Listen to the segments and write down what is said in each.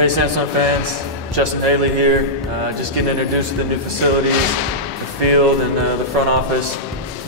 Hey Samsung fans, Justin Haley here. Uh, just getting introduced to the new facilities, the field, and uh, the front office.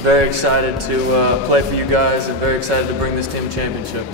Very excited to uh, play for you guys and very excited to bring this team a championship.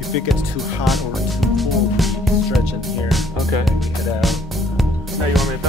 If it gets too hot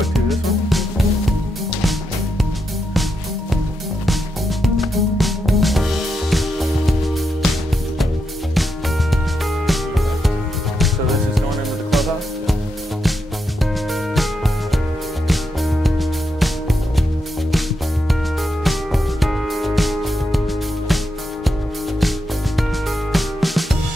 It to this one?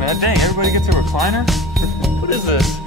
Man. Dang, everybody gets a recliner? what is this?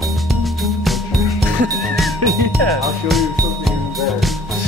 yeah. I'll show you something even better.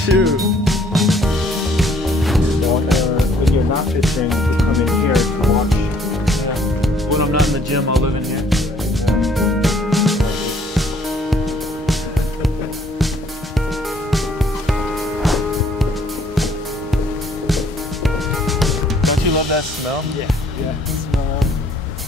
Shoot. So, uh, when you're not fishing, you come in here to watch. When I'm not in the gym, I'll live in here. Don't you love that smell? Yeah. Yeah.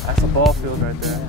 That's a ball field right there.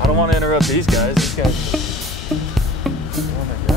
I don't want to interrupt these guys. These guys. Oh my god.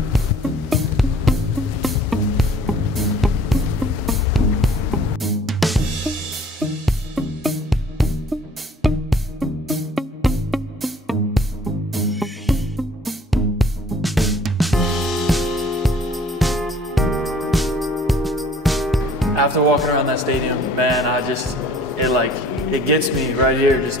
After walking around that stadium, man, I just it like it gets me right here just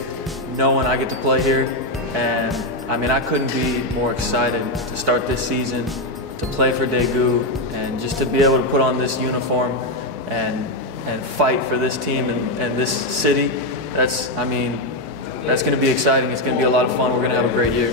knowing I get to play here and I mean I couldn't be more excited to start this season to play for Daegu and just to be able to put on this uniform and and fight for this team and, and this city. That's I mean that's going to be exciting. It's going to be a lot of fun. We're going to have a great year.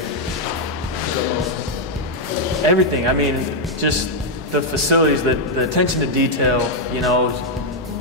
Everything. I mean, just the facilities, the, the attention to detail, you know,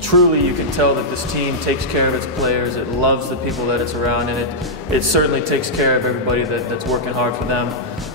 truly you can tell that this team takes care of its players. It loves the people that it's around, and it, it certainly takes care of everybody that, that's working hard for them.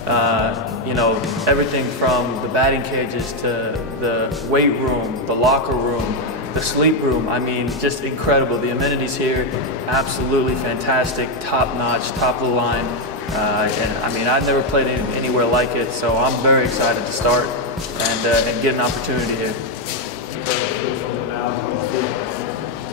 Uh, you know, everything from the batting cages to the weight room, the locker room, the sleep room. I mean, just incredible. The amenities here, absolutely fantastic, top notch, top of the line. Uh, and I mean, I've never played any, anywhere like it, so I'm very excited to start and, uh, and get an opportunity here.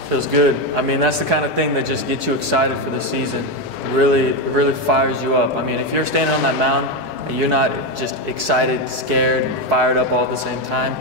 Feels good. I mean, that's the kind of thing that just gets you excited for the season. It really, it really fires you up. I mean, if you're standing on that mound and you're not just excited, scared, and fired up all at the same time,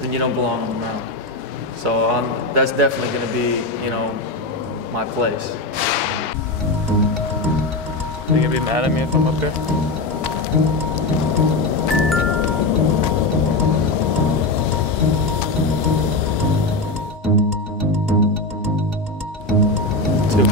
then you don't belong on the mound. So um, that's definitely going to be, you know, my place. You gonna be mad at me if I'm up there?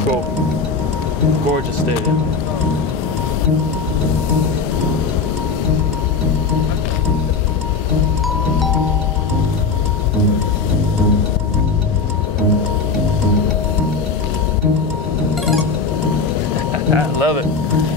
Cool. Gorgeous stadium. I love it.